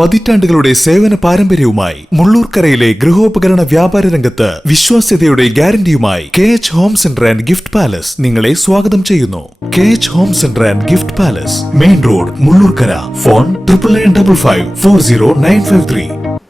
പതിറ്റാണ്ടുകളുടെ സേവന പാരമ്പര്യവുമായി മുള്ളൂർക്കരയിലെ ഗൃഹോപകരണ വ്യാപാര രംഗത്ത് വിശ്വാസ്യതയുടെ ഗ്യാരണ്ടിയുമായി K H home centre and gift palace നിങ്ങളെ സ്വാഗതം ചെയ്യുന്നു. K H home centre and gift palace main road Mullurkara. Phone triple nine double five four zero nine five three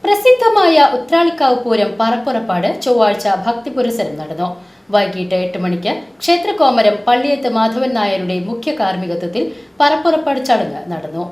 പ്രസിദ്ധമായ ഉത്രാളിക്കാവ് പൂരം പറപ്പുറപ്പാട് ചൊവ്വാഴ്ച ഭക്തിപുരസരം നടന്നു. വൈകിട്ട് എട്ട് മണിക്ക് ക്ഷേത്രകോമരം പള്ളിയത്ത് മാധവൻ നായരുടെ മുഖ്യ കാർമ്മികത്വത്തിൽ പറപ്പുറപ്പാട് ചടങ്ങ് നടന്നു.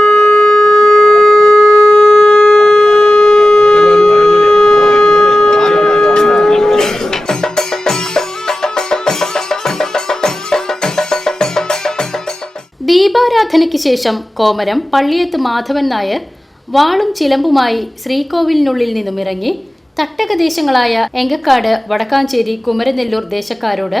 ദീപാരാധനയ്ക്ക് ശേഷം കോമരം പള്ളിയത്ത് മാധവൻ നായർ വാളും ചിലമ്പുമായി ശ്രീകോവിലിനുള്ളിൽ നിന്നും ഇറങ്ങി തട്ടകദേശങ്ങളായ എങ്കക്കാട് വടക്കാഞ്ചേരി കുമരനെല്ലൂർ ദേശക്കാരോട്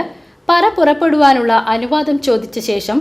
പറ പുറപ്പെടുവാനുള്ള അനുവാദം ചോദിച്ച ശേഷം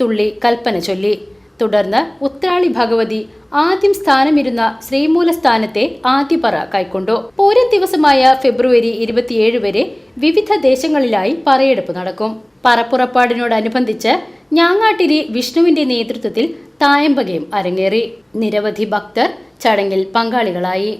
തുള്ളി കൽപ്പന ചൊല്ലി. തുടർന്ന് ഉത്രാളി ഭഗവതി ആദ്യം സ്ഥാനമിരുന്ന ശ്രീമൂല സ്ഥാനത്തെ ആദ്യപറ കൈക്കൊണ്ടു. പൂരം ദിവസമായ ഫെബ്രുവരി ഇരുപത്തിയേഴ് വരെ വിവിധ ദേശങ്ങളിലായി പറയെടുപ്പ് നടക്കും. പറപ്പുറപ്പാടിനോടനുബന്ധിച്ച് ഞാങ്ങാട്ടിരി വിഷ്ണുവിന്റെ നേതൃത്വത്തിൽ തായമ്പകയും അരങ്ങേറി. നിരവധി ഭക്തർ ചടങ്ങിൽ പങ്കാളികളായി.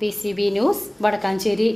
P C B news Vadakkanchery.